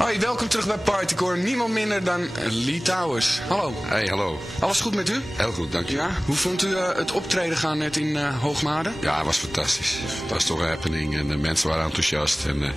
Hoi, welkom terug bij Partycore. Niemand minder dan Lee Towers. Hallo. Hey, hallo. Alles goed met u? Heel goed, dank je. Ja. Hoe vond u eh, het optreden gaan net in uh, Hoogmade? Ja, het was fantastisch. Het was toch een happening en de mensen waren enthousiast. En, uh,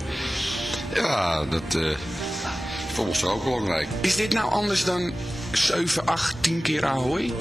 ja, dat uh, vond ik zo ook belangrijk. Is dit nou anders dan 7, 8, 10 keer Ahoy?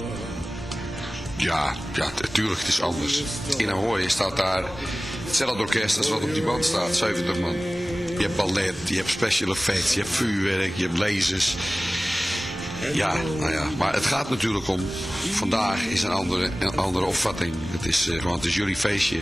Ja, ja, natuurlijk, het is anders. In Ahoy staat daar hetzelfde orkest als wat op die band staat, 70 man. Je hebt ballet, je hebt special effects, je hebt vuurwerk, je hebt lasers. Ja, nou ja, maar het gaat natuurlijk om. Vandaag is een andere, een andere opvatting. Het is uh, gewoon, het is jullie feestje.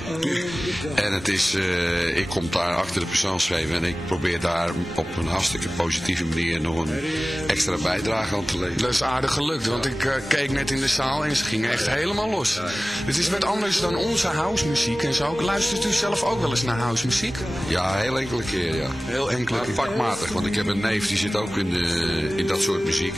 En het is, uh, ik kom daar achter de persoon schrijven en ik probeer daar op een hartstikke positieve manier nog een extra bijdrage aan te leveren. Dat is aardig gelukt, want ik uh, keek net in de zaal en ze gingen echt helemaal los. Het is wat anders dan onze housemuziek en zo. Luistert u zelf ook wel eens naar housemuziek? Ja, heel enkele keer, ja. Heel enkele keer. Vakmatig, want ik heb een neef die zit ook in, de, in dat soort muziek.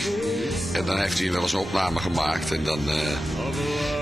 En dan heeft hij wel eens een opname gemaakt. En dan... Uh,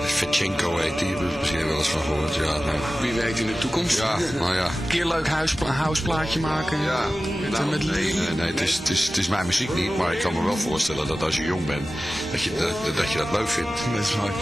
Fetchenko heet die. Misschien wel eens van gehoord. Ja, nou. Wie weet in de toekomst. Ja, nou ja. Een keer leuk houseplaatje maken. Ja. Met, nou, met nee, nee, nee het, is, het, is, het is mijn muziek niet. Maar ik kan me wel voorstellen dat als je jong bent, dat je dat, dat, je dat leuk vindt. Dat is mooi.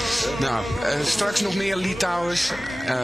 Nou, uh, straks nog meer Litouwers. Uh,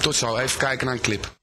tot zo. Even kijken naar een clip.